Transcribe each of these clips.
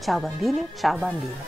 Ciao bambini, ciao bambine.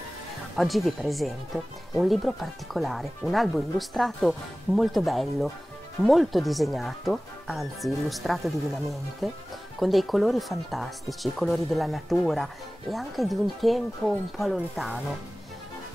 Oggi vi presento un libro particolare, un albo illustrato molto bello, molto disegnato, anzi illustrato divinamente, con dei colori fantastici, colori della natura e anche di un tempo un po' lontano.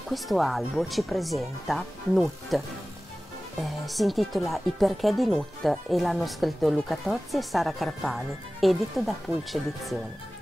Questo albo ci presenta Nut. Eh, si intitola I perché di Nut e l'hanno scritto Luca Tozzi e Sara Carpani, edito da Pulce Edizioni.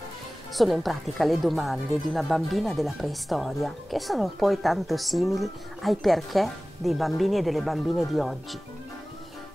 Sono in pratica le domande di una bambina della preistoria, che sono poi tanto simili ai perché dei bambini e delle bambine di oggi.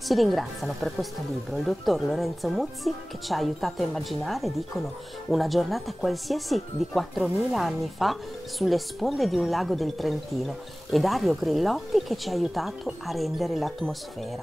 Si ringraziano per questo libro il dottor Lorenzo Muzzi che ci ha aiutato a immaginare, dicono, una giornata qualsiasi di 4.000 anni fa sulle sponde di un lago del Trentino e Dario Grillotti che ci ha aiutato a rendere l'atmosfera.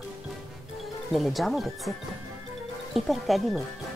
Ne leggiamo un pezzetto. I perché di Nutta.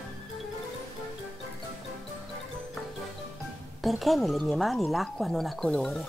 Perché nelle mie mani l'acqua non ha colore?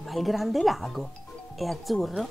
Ma il grande lago è azzurro?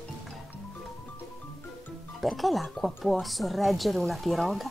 Perché l'acqua può sorreggere una piroga?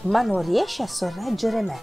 Ma non riesce a sorreggere me.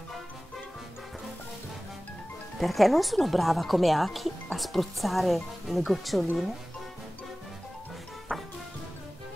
Perché non sono brava come Aki a spruzzare le goccioline?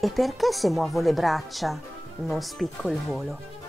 E perché se muovo le braccia non spicco il volo?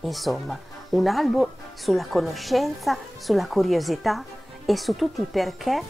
Insomma, un albo sulla conoscenza, sulla curiosità e su tutti i perché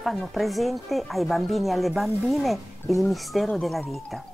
fanno presente ai bambini e alle bambine il mistero della vita.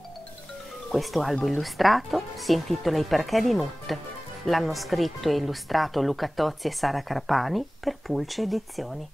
Questo albo illustrato si intitola I perché di Nut. L'hanno scritto e illustrato Luca Tozzi e Sara Carpani per Pulce Edizioni.